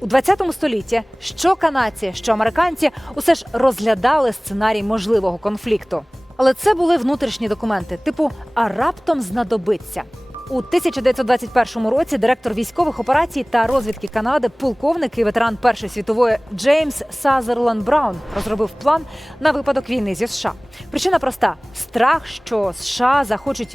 У 20 столітті що канадці, що американці усе ж розглядали сценарій можливого конфлікту. Але це були внутрішні документи, типу а раптом знадобиться. У 1921 році директор військових операцій та розвідки Канади, полковник і ветеран Першої світової Джеймс Сазерланд Браун розробив план на випадок війни зі США. Причина проста: страх, що США захочуть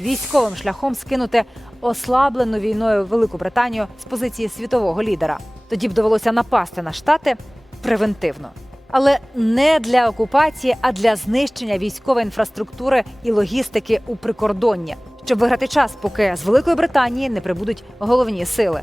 військовим шляхом скинути ослаблену війною Велику Британію з позиції світового лідера. Тоді б довелося напасти на штати превентивно. Але не для окупації, а для знищення військової інфраструктури і логістики у прикордонні, щоб виграти час, поки з Великої Британії не прибудуть головні сили.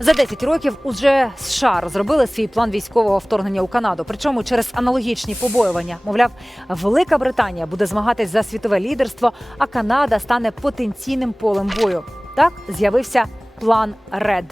За 10 років уже США розробили свій план військового вторгнення у Канаду. Причому через аналогічні побоювання. Мовляв, Велика Британія буде змагатись за світове лідерство, а Канада стане потенційним полем бою. Так з'явився план РЕД.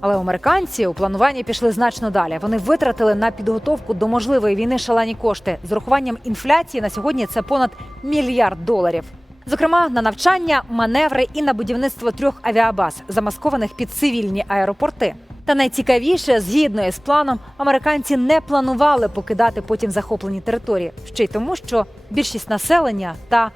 Але американці у плануванні пішли значно далі. Вони витратили на підготовку до можливої війни шалені кошти. З урахуванням інфляції на сьогодні це понад мільярд доларів. Зокрема, на навчання, маневри і на будівництво трьох авіабаз, замаскованих під цивільні аеропорти. Та найцікавіше, згідно із планом, американці не планували покидати потім захоплені території, ще й тому, що більшість населення та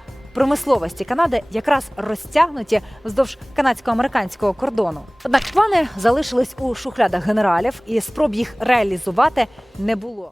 промисловості Канади якраз розтягнуті вздовж канадсько-американського кордону. Однак плани залишились у шухлядах генералів, і спроб їх реалізувати не було.